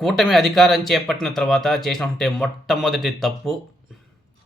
కూటమి అధికారం చేపట్టిన తర్వాత చేసినటువంటి మొట్టమొదటి తప్పు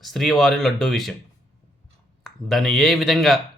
శ్రీవారి లడ్డూ విషయం. దాన్ని ఏ విధంగా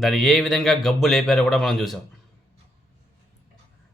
దాన్ని ఏ విధంగా గబ్బు లేపారో కూడా మనం చూసాం.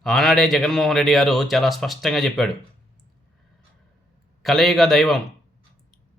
ఆనాడే జగన్మోహన్ రెడ్డి గారు చాలా స్పష్టంగా చెప్పాడు. కలయుగ దైవం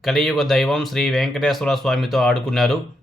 కలియుగ దైవం శ్రీ వెంకటేశ్వర స్వామితో ఆడుకున్నారు.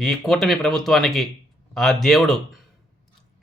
ఈ కూటమి ప్రభుత్వానికి ఆ దేవుడు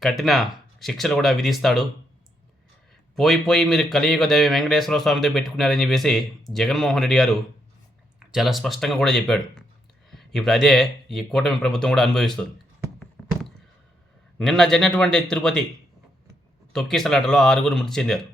కఠిన శిక్షలు కూడా విధిస్తాడు. పోయి పోయి మీరు కలియుగ దేవి వెంకటేశ్వర స్వామితో పెట్టుకున్నారని చెప్పేసి జగన్మోహన్ రెడ్డి గారు చాలా స్పష్టంగా కూడా చెప్పాడు. ఇప్పుడు అదే ఈ కూటమి ప్రభుత్వం కూడా అనుభవిస్తుంది. నిన్న జరిగినటువంటి తిరుపతి తొక్కిసలాటలో ఆరుగురు మృతి చెందారు.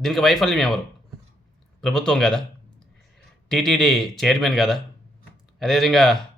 దీనికి వైఫల్యం ఎవరు? ప్రభుత్వం కదా. టీటీడీ చైర్మన్ కదా. అదేవిధంగా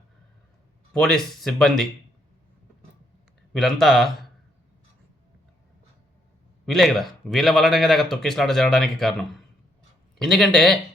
పోలీస్ సిబ్బంది వీళ్ళంతా వీళ్ళే కదా. వీళ్ళ వల్లనే కదా అక్కడ తొక్కిసలాట జరగడానికి కారణం. ఎందుకంటే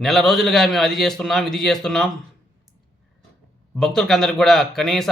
నెల రోజులుగా మేము అది చేస్తున్నాం ఇది చేస్తున్నాం. భక్తులకు అందరికి కూడా కనీస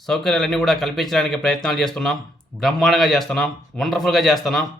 సౌకర్యాలన్నీ కూడా కల్పించడానికి ప్రయత్నాలు చేస్తున్నాం. బ్రహ్మాండంగా చేస్తున్నాం. వండర్ఫుల్గా చేస్తున్నాం.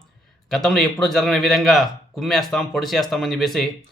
గతంలో ఎప్పుడూ జరగని విధంగా కుమ్మేస్తాం పొడిచేస్తామని చెప్పేసి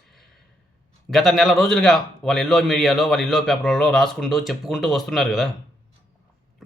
గత నెల రోజులుగా వాళ్ళ ఎల్లో మీడియాలో వాళ్ళ ఎల్లో పేపర్లలో రాసుకుంటూ చెప్పుకుంటూ వస్తున్నారు కదా.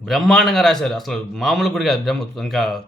బ్రహ్మాండంగా రాశారు. అసలు మామూలు కూడా కాదు. బ్రహ్మ ఇంకా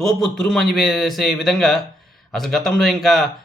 తోపు తురుమని వేసే విధంగా అసలు గతంలో ఇంకా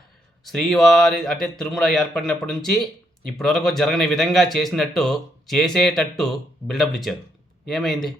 శ్రీవారి అంటే తిరుమల ఏర్పడినప్పటి నుంచి ఇప్పటివరకు జరగని విధంగా చేసినట్టు చేసేటట్టు బిల్డప్ ఇచ్చారు. ఏమైంది?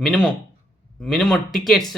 మినిమం మినిమం టికెట్స్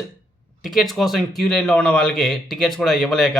టికెట్స్ కోసం క్యూ లైన్లో ఉన్న వాళ్ళకి టికెట్స్ కూడా ఇవ్వలేక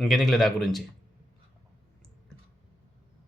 ఇంకెందుకు లేదు ఆ గురించి.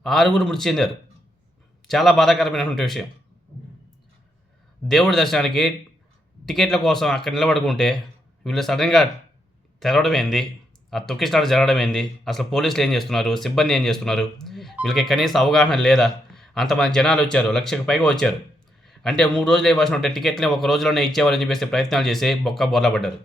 ఆరుగురు మృతి చెందారు. చాలా బాధాకరమైనటువంటి విషయం. దేవుడి దర్శనానికి టికెట్ల కోసం అక్కడ నిలబడుకుంటే వీళ్ళు సడన్గా తెరవడం ఏంది? ఆ తొక్కిస్టాట్ జరగడం ఏంది? అసలు పోలీసులు ఏం చేస్తున్నారు? సిబ్బంది ఏం చేస్తున్నారు? వీళ్ళకి కనీస అవగాహన లేదా? అంతమంది జనాలు వచ్చారు లక్షకు పైగా వచ్చారు. అంటే మూడు రోజులు ఇవ్వాల్సిన ఉంటే టికెట్ని ఒక రోజులోనే ఇచ్చేవారని చెప్పేసి ప్రయత్నాలు చేసి బొక్క బోర్లాపడ్డారు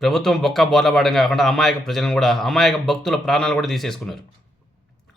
ప్రభుత్వం బొక్క బోర్లాపడడం కాకుండా అమాయక ప్రజలను కూడా అమాయక భక్తుల ప్రాణాలు కూడా తీసేసుకున్నారు.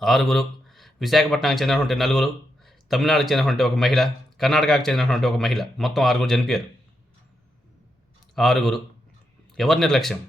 ఆరుగురు విశాఖపట్నానికి చెందినటువంటి నలుగురు తమిళనాడుకు చెందినటువంటి ఒక మహిళ కర్ణాటకకు చెందినటువంటి ఒక మహిళ మొత్తం ఆరుగురు చనిపోయారు. ఆరుగురు. ఎవరి నిర్లక్ష్యం?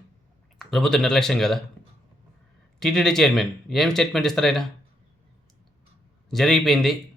ప్రభుత్వ నిర్లక్ష్యం కదా. టీటీడీ చైర్మన్ ఏం స్టేట్మెంట్ ఇస్తారైనా జరిగిపోయింది.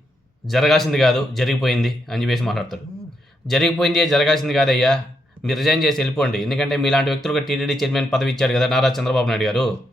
జరగాల్సింది కాదు జరిగిపోయింది అని చెప్పేసి మాట్లాడతాడు. జరిగిపోయింది జరగాల్సింది కాదయ్యా. మీరు రిజైన్ చేసి వెళ్ళిపోండి. ఎందుకంటే మీలాంటి వ్యక్తులకు టీటీడీ చైర్మన్ పదవి ఇచ్చారు కదా నారా చంద్రబాబు నాయుడు గారు.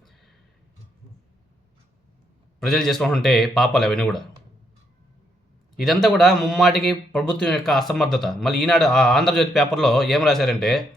ప్రజలు చేసుకుంటుంటే పాపాలు అవన్నీ కూడా. ఇదంతా కూడా ముమ్మాటికి ప్రభుత్వం యొక్క అసమర్థత. మళ్ళీ ఈనాడు ఆ ఆంధ్రజ్యోతి పేపర్లో ఏం రాశారంటే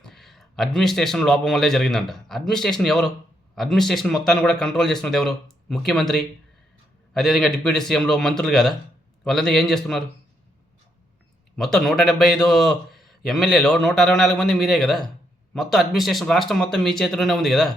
అడ్మినిస్ట్రేషన్ లోపం వల్లే జరిగిందంట. అడ్మినిస్ట్రేషన్ ఎవరు? అడ్మినిస్ట్రేషన్ మొత్తాన్ని కూడా కంట్రోల్ చేస్తున్నది ఎవరు? ముఖ్యమంత్రి అదేవిధంగా డిప్యూటీ సీఎంలో మంత్రులు కదా? వాళ్ళంతా ఏం చేస్తున్నారు? మొత్తం నూట డెబ్బై ఐదు ఎమ్మెల్యేలో నూట అరవై నాలుగు మంది మీరే కదా? మొత్తం అడ్మినిస్ట్రేషన్ రాష్ట్రం మొత్తం మీ చేతిలోనే ఉంది కదా?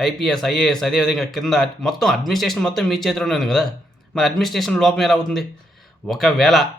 ఐపీఎస్ ఐఏఎస్ అదేవిధంగా కింద మొత్తం అడ్మినిస్ట్రేషన్ మొత్తం మీ చేతిలోనే ఉంది కదా? మరి అడ్మినిస్ట్రేషన్ లోపం ఎలా అవుతుంది? ఒకవేళ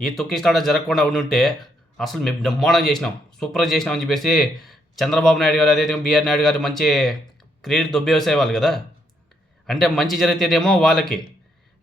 ఈ తొక్కిస్తాడ జరగకుండా ఉండి ఉంటే అసలు మేము బ్రహ్మాండం చేసినాం సూపర్ చేసినాం అని చెప్పేసి చంద్రబాబు నాయుడు గారు అదేవిధంగా బీఆర్ నాయుడు గారు మంచి క్రెడిట్ దొబ్బేసేవాళ్ళు కదా. అంటే మంచి జరిగితేనేమో వాళ్ళకి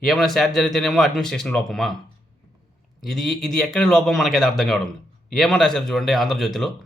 ఏమైనా శాట్ జరిగితేనేమో అడ్మినిస్ట్రేషన్ లోపమా? ఇది ఇది ఎక్కడి లోపం మనకైతే అర్థం కావడం ఏమని రాశారు చూడండి ఆంధ్రజ్యోతిలో.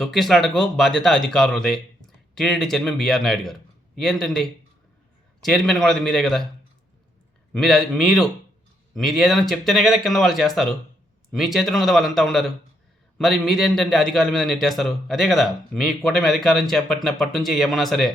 తొక్కిస్లాటకు బాధ్యత అధికారులదే. టీడీడీ చైర్మన్ బీఆర్ నాయుడు గారు. ఏంటండి? చైర్మన్ కూడా అది మీరే కదా. మీరు అది మీరు మీరు ఏదైనా చెప్తేనే కదా కింద వాళ్ళు చేస్తారు. మీ చేతిలో కదా వాళ్ళంతా ఉండరు. మరి మీరేంటంటే అధికారుల మీద నెట్టేస్తారు? అదే కదా మీ కూటమి అధికారం చేపట్టినప్పటి నుంచి ఏమైనా సరే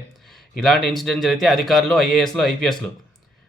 ఇలాంటి ఇన్సిడెంట్ జరిగితే అధికారులు ఐఏఎస్లు ఐపీఎస్లు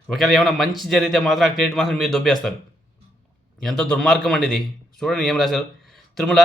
ఒకవేళ ఏమైనా మంచి జరిగితే మాత్రం ఆ క్రెడిట్ మాత్రం మీరు దొబ్బేస్తారు. ఎంత దుర్మార్గం అండి ఇది. చూడండి ఏం రాశారు. తిరుమల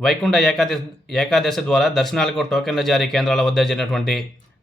వైకుంఠ ఏకాదశి ఏకాదశి ద్వారా దర్శనాలకు టోకెన్ల జారీ కేంద్రాల వద్ద జరిగినటువంటి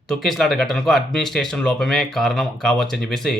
తొక్కిసలాట ఘటనకు అడ్మినిస్ట్రేషన్ లోపమే కారణం కావచ్చని చెప్పేసి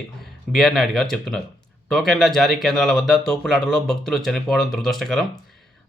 బీఆర్ నాయుడు గారు చెప్తున్నారు. టోకెన్ల జారీ కేంద్రాల వద్ద తోపులాటలో భక్తులు చనిపోవడం దురదృష్టకరం.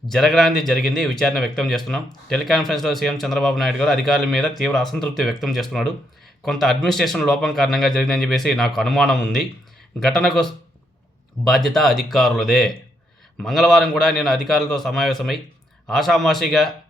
జరగరానిది జరిగింది విచారణ వ్యక్తం చేస్తున్నాం. టెలికాన్ఫరెన్స్లో సీఎం చంద్రబాబు నాయుడు గారు అధికారుల మీద తీవ్ర అసంతృప్తి వ్యక్తం చేస్తున్నాడు. కొంత అడ్మినిస్ట్రేషన్ లోపం కారణంగా జరిగిందని చెప్పేసి నాకు అనుమానం ఉంది. ఘటనకు బాధ్యత అధికారులదే. మంగళవారం కూడా నేను అధికారులతో సమావేశమై ఆషామాషిగా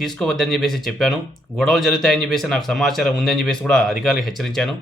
తీసుకోవద్దని చెప్పేసి చెప్పాను. గొడవలు జరుగుతాయని చెప్పేసి నాకు సమాచారం ఉందని చెప్పేసి కూడా అధికారులకు హెచ్చరించాను.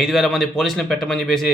ఐదు వేల మంది పోలీసులను పెట్టమని చెప్పేసి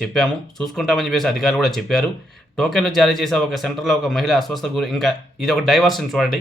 చెప్పాము. చూసుకుంటామని చెప్పేసి అధికారులు కూడా చెప్పారు. టోకెన్లు జారీ చేసే ఒక సెంటర్లో ఒక మహిళ అస్వస్థ గురి ఇంకా ఇది ఒక డైవర్షన్ చూడండి.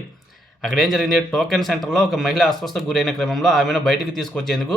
అక్కడ ఏం జరిగింది? టోకెన్ సెంటర్లో ఒక మహిళ అస్వస్థకు గురైన క్రమంలో ఆమెను బయటికి తీసుకొచ్చేందుకు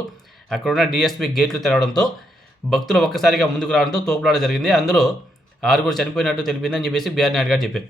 అక్కడున్న డిఎస్పీ గేట్లు తెరవడంతో భక్తులు ఒక్కసారిగా ముందుకు రావడంతో తోపులాడ జరిగింది. అందులో ఆరుగురు చనిపోయినట్టు తెలిపిందని చెప్పేసి బీఆర్ నాయుడు గారు చెప్పారు.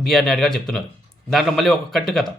బీఆర్ నాయుడు గారు చెప్తున్నారు. దాంట్లో మళ్ళీ ఒక కట్టు కథ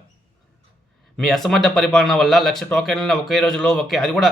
మీ అసమర్థ పరిపాలన వల్ల లక్ష టోకెన్లను ఒకే రోజులో ఒకే అది కూడా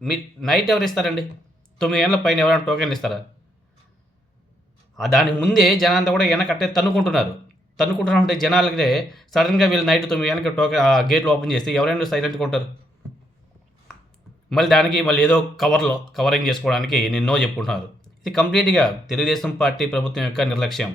మీ నైట్ ఎవరు ఇస్తారండి? తొమ్మిది గంటల పైన ఎవరైనా టోకెన్లు ఇస్తారా? ఆ దానికి ముందే జనాంతా కూడా వెనకట్టే తన్నుకుంటున్నారు. తన్నుకుంటున్నారంటే జనాలకి సడన్గా వీళ్ళు నైట్ తొమ్మిది గంటలకు టోకెన్ ఆ గేట్లు ఓపెన్ చేస్తే ఎవరైనా సైలెంట్గా ఉంటారు. మళ్ళీ దానికి మళ్ళీ ఏదో కవర్లో కవరింగ్ చేసుకోవడానికి నిన్నో చెప్పుకుంటున్నారు. ఇది కంప్లీట్గా తెలుగుదేశం పార్టీ ప్రభుత్వం యొక్క నిర్లక్ష్యం.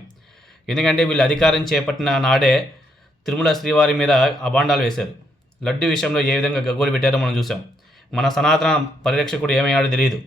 ఎందుకంటే వీళ్ళు అధికారం చేపట్టిన నాడే తిరుమల శ్రీవారి మీద అబాండాలు వేశారు. లడ్డు విషయంలో ఏ విధంగా గగ్గోలు పెట్టారో మనం చూసాం మన సనాతన పరిరక్షకుడు ఏమయ్యాడో తెలియదు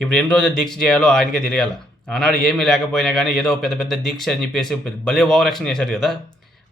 ఇప్పుడు ఎన్ని రోజులు దీక్ష చేయాలో ఆయనకే తెలియాలి. ఆనాడు ఏమీ లేకపోయినా కానీ ఏదో పెద్ద పెద్ద దీక్ష అని చెప్పేసి భలే ఓవరాక్షన్ చేశారు కదా.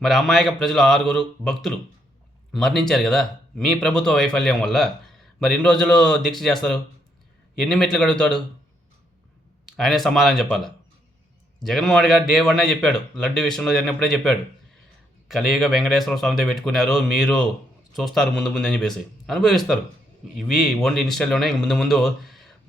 మరి అమాయక ప్రజలు ఆరుగురు భక్తులు మరణించారు కదా. మీ ప్రభుత్వ వైఫల్యం వల్ల మరి ఎన్ని రోజులు దీక్ష చేస్తారు? ఎన్ని మెట్లు కడుగుతాడు? ఆయనే సమాధానం చెప్పాలి. జగన్మోహన్ గారు డే వన్నే చెప్పాడు. లడ్డు విషయంలో జరిగినప్పుడే చెప్పాడు. కలియుగ వెంకటేశ్వర స్వామితో పెట్టుకున్నారు. మీరు చూస్తారు ముందు ముందు అని చెప్పేసి. అనుభవిస్తారు. ఇవి ఓన్లీ ఇన్స్టాల్లోనే ఇంక ముందు ముందు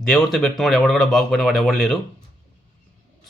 దేవుడితో పెట్టుకున్నాడు ఎవడు కూడా బాగుపడిన వాడు ఎవడు లేరు.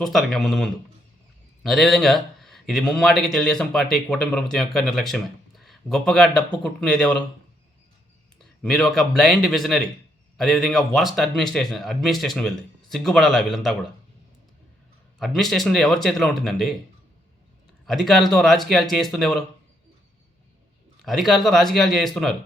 చూస్తారు ఇంకా ముందు ముందు. అదేవిధంగా ఇది ముమ్మాటికి తెలుగుదేశం పార్టీ కూటమి ప్రభుత్వం యొక్క నిర్లక్ష్యమే. గొప్పగా డప్పు కుట్టుకునేది ఎవరు? మీరు ఒక బ్లైండ్ విజనరీ అదేవిధంగా వర్స్ట్ అడ్మినిస్ట్రేషన్ అడ్మినిస్ట్రేషన్ వెళ్ళి సిగ్గుపడాలి వీళ్ళంతా కూడా? అడ్మినిస్ట్రేషన్ ఎవరి చేతిలో ఉంటుందండి? అధికారులతో రాజకీయాలు చేయిస్తుంది ఎవరు? అధికారులతో రాజకీయాలు చేయిస్తున్నారు.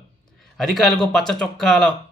అధికారులకు పచ్చ చొక్కాల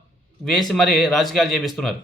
వేసి మరి రాజకీయాలు చేపిస్తున్నారు.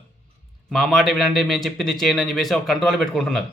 మా మాట వినండి మేము చెప్పింది చేయండి అని చెప్పేసి ఒక కంట్రోల్ పెట్టుకుంటున్నారు.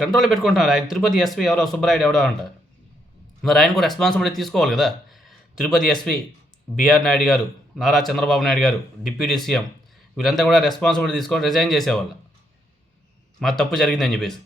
కంట్రోల్ పెట్టుకుంటున్నారు. ఆయన తిరుపతి ఎస్పీ ఎవరో? సుబ్బరాయుడు ఎవరో అంటారు మరి ఆయన కూడా రెస్పాన్సిబిలిటీ తీసుకోవాలి కదా. తిరుపతి ఎస్పీ బీఆర్ నాయుడు గారు నారా చంద్రబాబు నాయుడు గారు డిప్యూటీ సీఎం వీళ్ళంతా కూడా రెస్పాన్సిబిలిటీ తీసుకొని రిజైన్ చేసేవాళ్ళు. మా తప్పు జరిగిందని చెప్పేసి.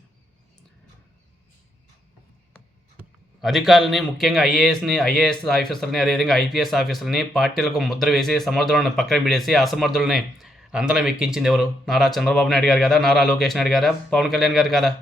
అధికారులని ముఖ్యంగా ఐఏఎస్ని ఐఏఎస్ ఆఫీసర్ని అదేవిధంగా ఐపీఎస్ ఆఫీసర్ని పార్టీలకు ముద్ర వేసి సమర్థులను పక్కన పిడేసి అసమర్థులని అందరం ఎక్కించింది ఎవరు? నారా చంద్రబాబు నాయుడు గారు కదా? నారా లోకేష్ నాయుడు గారా? పవన్ కళ్యాణ్ గారు కదా?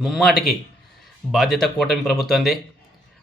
ముమ్మాటికి బాధ్యత కూటమి ప్రభుత్వంది.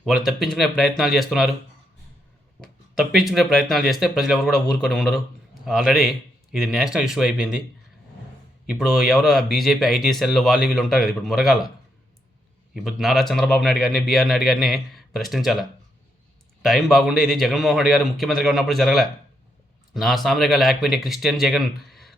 వాళ్ళు తప్పించుకునే ప్రయత్నాలు చేస్తున్నారు. తప్పించుకునే ప్రయత్నాలు చేస్తే ప్రజలు ఎవరు కూడా ఊరుకొని ఉండరు. ఆల్రెడీ ఇది నేషనల్ ఇష్యూ అయిపోయింది. ఇప్పుడు ఎవరో బీజేపీ ఐటీ సెల్ వాళ్ళు వీళ్ళు ఉంటారు కదా ఇప్పుడు మురగాల ఇప్పుడు నారా చంద్రబాబు నాయుడు గారిని బీఆర్ నాయుడు గారిని ప్రశ్నించాలా? టైం బాగుండే ఇది జగన్మోహన్ రెడ్డి గారు ముఖ్యమంత్రిగా ఉన్నప్పుడు జరగలే. నా సామరిగా లేకపోయింటే Christian Jagan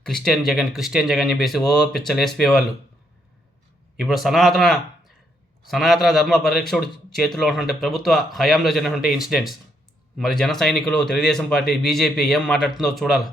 Christian Jagan Christian Jagan చెప్పేసి ఓ పిచ్చలేసిపోయేవాళ్ళు ఇప్పుడు సనాతన సనాతన ధర్మ పరిరక్షకుడు చేతిలో ఉన్నటువంటి ప్రభుత్వ హయాంలో జరిగినటువంటి ఇన్సిడెంట్స్. మరి జన సైనికులు తెలుగుదేశం పార్టీ బీజేపీ ఏం మాట్లాడుతుందో చూడాలి?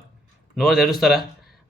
నోరు తెరుస్తారా?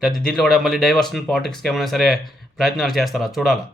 ప్రతి దీంట్లో కూడా మళ్ళీ డైవర్షన్ పాలిటిక్స్కి ఏమైనా సరే ప్రయత్నాలు చేస్తారా? చూడాలా?